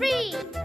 two,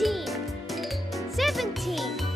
16, 17,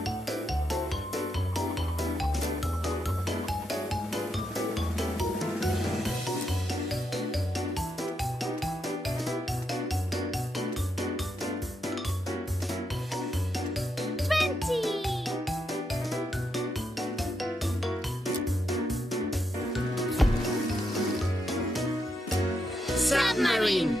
Submarine.